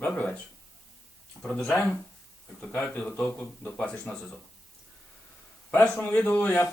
Добрий вечір. Продовжаємо, як то кажуть, підготовку до пасічного сезону. В першому відео я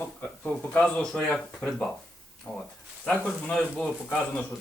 показував, що я придбав. От. Також мною було показано, що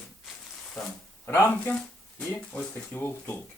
там рамки і ось такі втулки.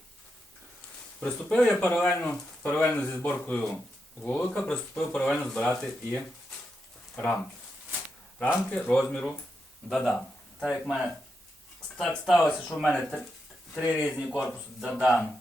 Приступив я паралельно, паралельно зі зборкою вулика, приступив паралельно збирати і рамки. Рамки розміру Дадан. Так як мене так сталося, що в мене три, різні корпуси Дадан,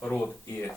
Рут і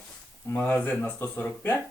магазин на 145.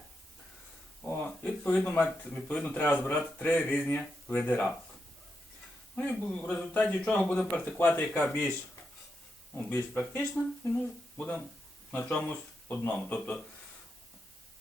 О, відповідно, відповідно, треба збирати три різні види рамок. Ну і в результаті чого будемо практикувати, яка більш, ну, більш практична, і ну, будемо на чомусь одному. Тобто,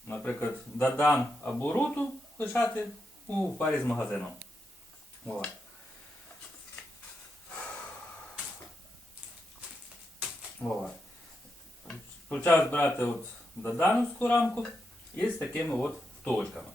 наприклад, Дадан або Руту лишати у парі з магазином. От. Почав збирати от додановську рамку і з такими от втулочками.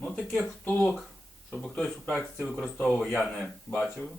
Ну таких втулок, щоб хтось у практиці використовував, я не бачив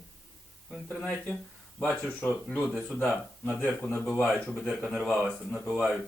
в інтернеті. Бачив, що люди сюди на дирку набивають, щоб дирка не рвалася, набивають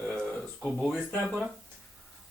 е, скобу від степора.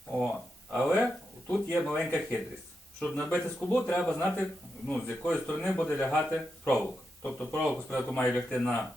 О, але тут є маленька хитрість. Щоб набити скобу, треба знати, ну, з якої сторони буде лягати проволока. Тобто проволока спочатку має лягти на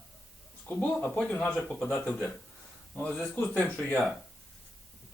скобу, а потім вона вже попадати в дирку. Ну, у зв'язку з тим, що я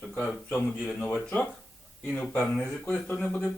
така, в цьому ділі новачок і не впевнений, з якої сторони буде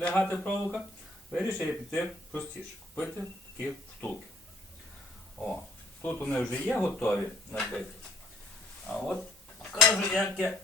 лягати проволока, вирішив я піти простіше, купити такі втулки. О, тут вони вже є готові набиті. А от покажу, як я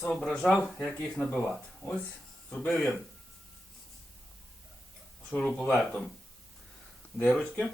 зображав, як їх набивати. Ось зробив я шуруповертом дирочки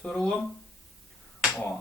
сверлом. О.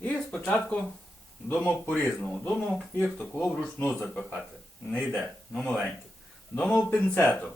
І спочатку думав по-різному. Думав їх такого вручну запихати. Не йде, ну маленький. Думав пінцетом.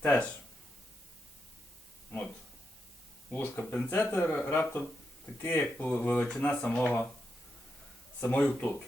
Теж. От. Вушка пінцета раптом таке, як величина самого, самої втулки.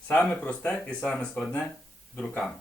Саме просте і саме складне руками.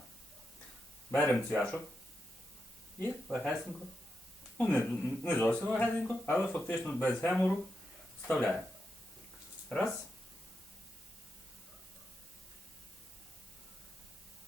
Беремо цвяшок і легесенько. Ну, не, не зовсім легесенько, але фактично без гемору вставляємо. Раз.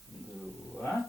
Два.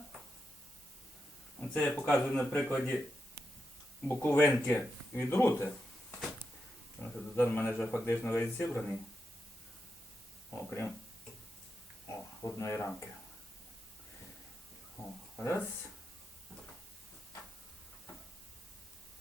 Це я показую на прикладі боковинки від рути. Додан в мене вже фактично весь зібраний. Окрім о, одної рамки. О, раз.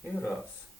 І раз.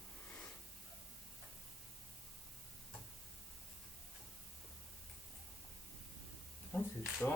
Ось і все.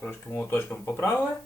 Трошки молоточком поправили.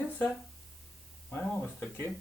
І все. Маємо ось такі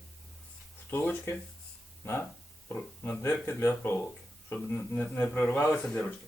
втулочки на, на дирки для проволоки, щоб не, не, прорвалися дирочки.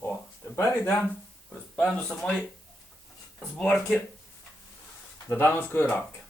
О, тепер йдемо приступаємо до самої зборки додановської рамки.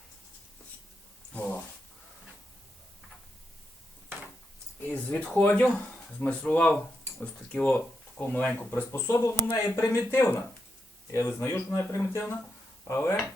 О. Із відходів змайстрував ось такі о, таку маленьку приспособу. Ну, Вона є примітивна. Я визнаю, що вона є примітивна, але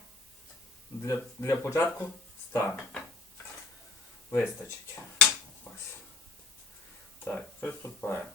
для, для початку стане. Вистачить. Ось. Так, приступаємо.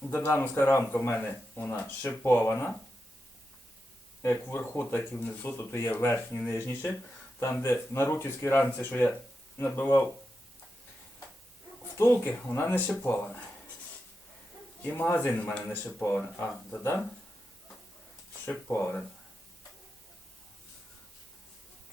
Додановська рамка в мене вона шипована. Як вверху, так і внизу. Тут є верхній і нижній шип. Там, де на рутівській рамці, що я набивав втулки, вона не шипована. І магазин у мене не шипований. А, додам шипований.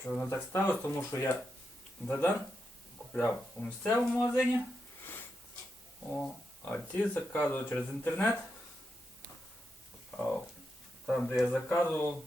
Чого воно так сталося? Тому що я додан купляв у місцевому магазині. О, а ці заказував через інтернет. Там, де я заказував,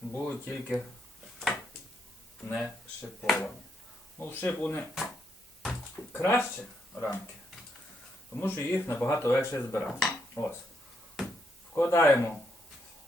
були тільки не шиповані. Ну, шип вони краще рамки, тому що їх набагато легше збирати. Ось. Вкладаємо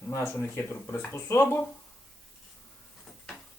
нашу нехитру приспособу.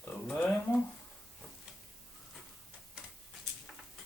Вставляємо.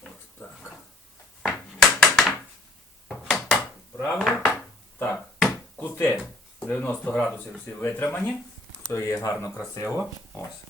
Ось так. Правильно. Так. Кути 90 градусів всі витримані. то є гарно красиво. Ось.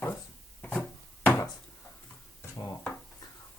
Раз. Раз. О.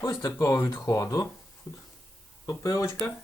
Ось такого відходу. Попилочка.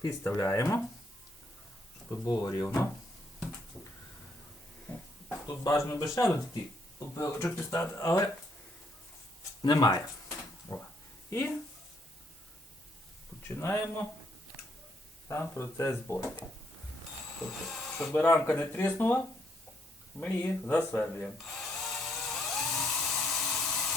Підставляємо, щоб було рівно. Тут бажано би ще такий попилочок підставити, але немає. О. І починаємо сам процес зборки. Тобто, щоб рамка не тріснула, ми її засверлюємо.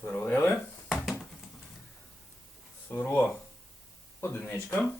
Так, засверлили. Сверло одиничка,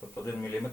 тобто 1 мм.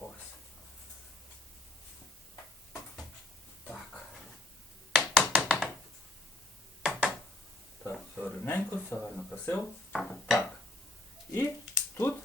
Ось. Так. Так, все рівненько, все гарно красиво. Так. І тут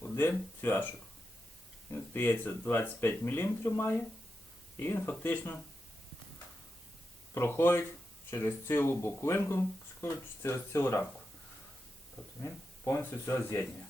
один цвяшок. Він здається 25 мм має. І він фактично проходить через цілу буклинку, через цілу рамку. Тобто він повністю все з'єднує.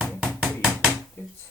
І поїхали.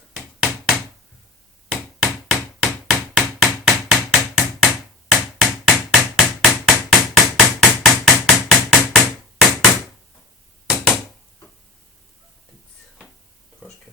Трошки.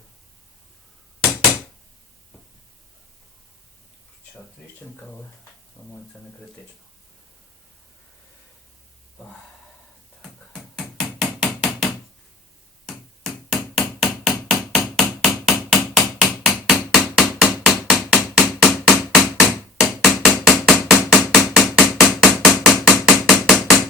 Хоча тріщинка, але думаю, це не критично.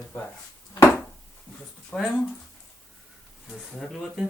Тепер приступаємо засверлювати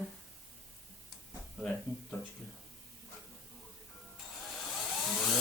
верхні точки.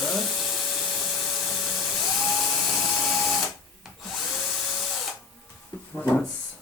Раз. Раз.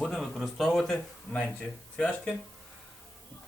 Будемо використовувати менші цвяшки,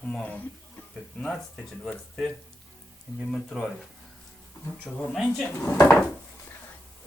по-моєму, 15 чи 20 мм. Ну, чого менше?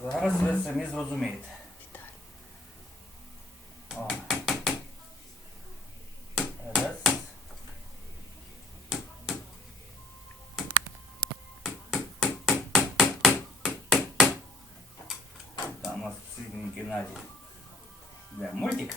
Зараз ви самі зрозумієте. Там у нас в сусідній кімнаті Де мультик?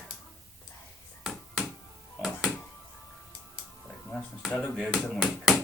Аз ще да гледам за музика.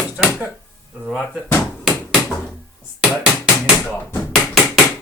Нещатка злата стар не злата.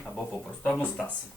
Або по-простовно стас.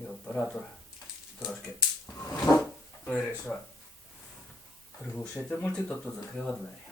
И оператор трошки той решва. Приглушете мультитото, закрила двері.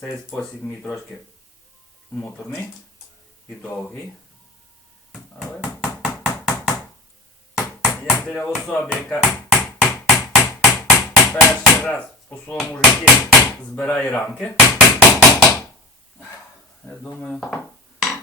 Цей спосіб мій трошки муторний і довгий. Але як для особи, яка перший раз у своєму житті збирає рамки, я думаю,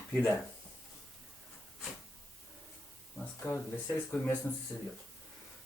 піде. Нас кажуть, для сільської місцевості сидять.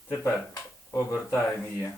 Тепер обертаємо її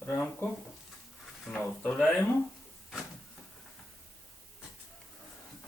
рамку, знову вставляємо.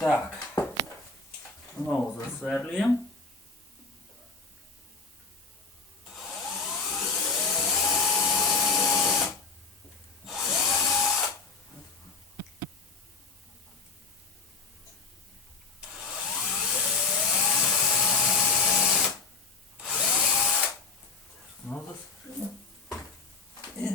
Так, знову засверлюємо.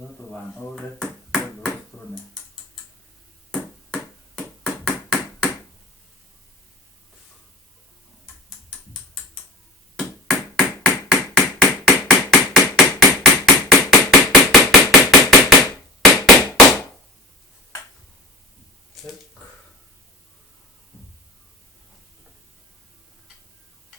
我都玩欧的。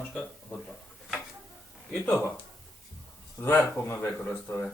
Рамочка готова. І того. Зверху ми використали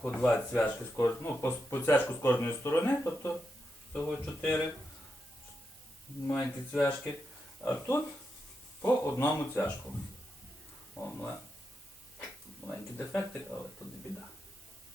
по два цвяшки з кож... ну, по, по цвяшку з кожної сторони, тобто всього 4 маленькі цвяшки. А тут по одному цвяшку. О, мале- маленький дефектик, але тут біда.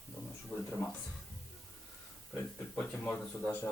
Думаю, що буде триматися. В принципі, потім можна сюди ще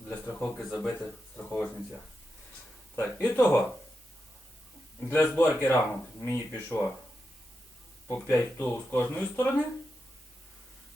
для страховки забити страховочний цвях. Так, і того. Для зборки рамок мені пішло по 5 втул з кожної сторони.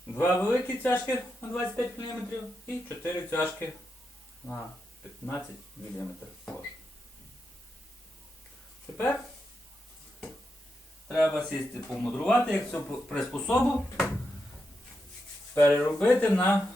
Два великі цяжки на 25 мм і 4 цяжки на 15 мм кожен. Тепер треба сісти помудрувати, як цю приспособу, переробити на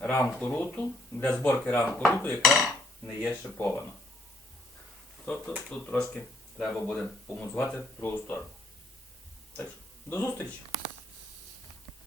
рамку руту для зборки рамку руту, яка не є шипована. Тобто тут трошки треба буде помудрувати другу сторону. Так що, до зустрічі!